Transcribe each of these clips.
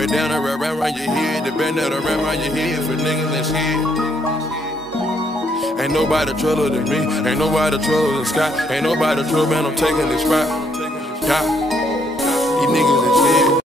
Bandana wrap around your head, the bandana wrap around your head for niggas. Ain't nobody trouble than me, ain't nobody trouble than Scott, ain't nobody trouble, man, I'm taking this spot. Yeah, these niggas is here.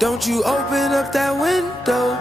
Don't you open up that window.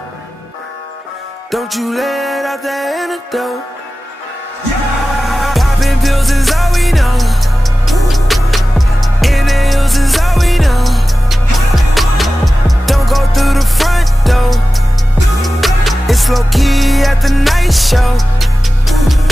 Don't you let out that antidote. Pills is all we know. In the hills is all we know. Don't go through the front door. It's low key at the night show.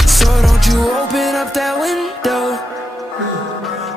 So don't you open up that window.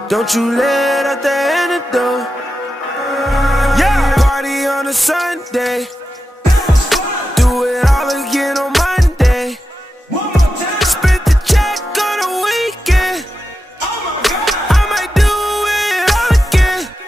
Don't you let out the antidote.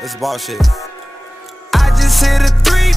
It's bullshit. I just hit a three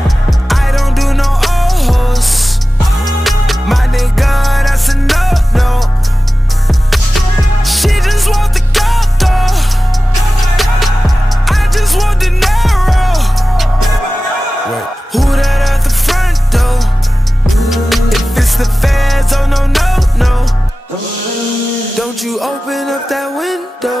you open up that window.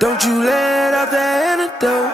Don't you let out the antidote.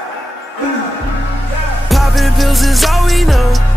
Popping pills is all we know.